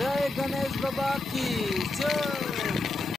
जय गणेश बाबा की जय